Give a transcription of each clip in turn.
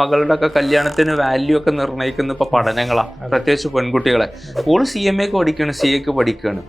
മകളുടെ ഒക്കെ കല്യാണത്തിന് വാല്യൂ ഒക്കെ നിർണയിക്കുന്ന ഇപ്പൊ പഠനങ്ങളാണ് പ്രത്യേകിച്ച് പെൺകുട്ടികളെ. ഓൾ സി എം എക്ക് പഠിക്കുകയാണ് സി എക്ക് പഠിക്കുകയാണ്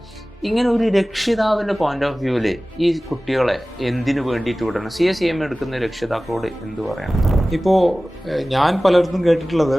ഇങ്ങനെ ഒരു രക്ഷിതാവിന്റെ പോയിന്റ് ഓഫ് വ്യൂൽ ഈ കുട്ടികളെ എന്തിനു വേണ്ടിയിട്ട് വിടണം? സി എ സി എം എടുക്കുന്ന രക്ഷിതാക്കളോട് എന്ത് പറയണം? ഇപ്പോ ഞാൻ പലയിടത്തും കേട്ടിട്ടുള്ളത്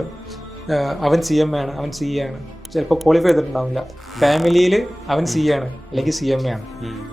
അവൻ സി എം ആണ് അവൻ സി ആണ്. ചിലപ്പോൾ ക്വാളിഫൈ ചെയ്തിട്ടുണ്ടാവില്ല. ഫാമിലിയിൽ അവൻ സി ആണ് അല്ലെങ്കിൽ സി എം എ ആണ്.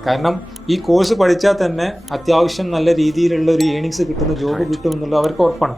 കാരണം ഈ കോഴ്സ് പഠിച്ചാൽ തന്നെ അത്യാവശ്യം നല്ല രീതിയിലുള്ള ഒരു ഏണിങ്സ് കിട്ടുന്ന ജോബ് കിട്ടും എന്നുള്ളത് അവർക്ക് ഉറപ്പാണ്.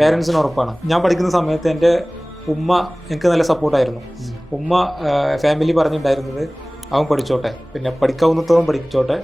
പേരൻസിന് ഉറപ്പാണ്. ഞാൻ പഠിക്കുന്ന സമയത്ത് എന്റെ ഉമ്മ എനിക്ക് നല്ല സപ്പോർട്ടായിരുന്നു ഉമ്മ ഫാമിലി പറഞ്ഞിട്ടുണ്ടായിരുന്നത് അവൻ പഠിച്ചോട്ടെ പിന്നെ പഠിക്കാവുന്നത്തോളം പഠിച്ചോട്ടെ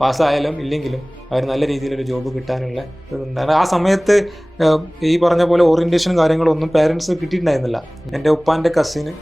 പാസ്സായാലും ഇല്ലെങ്കിലും അവർ നല്ല രീതിയിലൊരു ജോബ് കിട്ടാനുള്ള ഇതുണ്ടായിരുന്നു ആ സമയത്ത് ഈ പറഞ്ഞ പോലെ ഓറിയന്റേഷനും കാര്യങ്ങളൊന്നും പേരൻസ് കിട്ടിയിട്ടുണ്ടായിരുന്നില്ല. എന്റെ ഉപ്പാന്റെ കസിന്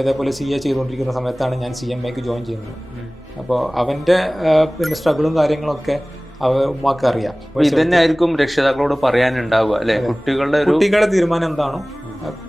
ഇതേപോലെ സി എ ചെയ്തുകൊണ്ടിരിക്കുന്ന സമയത്താണ് ഞാൻ സി എം എക്ക് ജോയിൻ ചെയ്യുന്നത്. അപ്പോൾ അവന്റെ പിന്നെ സ്ട്രഗിളും കാര്യങ്ങളൊക്കെ അവ ഉമ്മാക്ക് അറിയാം. ഇതന്നെ ആയിരിക്കും രക്ഷിതാക്കളോട് പറയാനുണ്ടാവുക അല്ലെ? കുട്ടികളുടെ കുട്ടികളുടെ തീരുമാനം എന്താണോ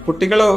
കുട്ടികളെ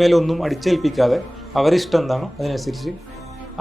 മേലൊന്നും അടിച്ചേൽപ്പിക്കാതെ അവരിഷ്ടം എന്താണോ അതിനനുസരിച്ച്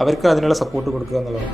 അവർക്ക് അതിനുള്ള സപ്പോർട്ട് കൊടുക്കുക എന്നുള്ളതാണ്.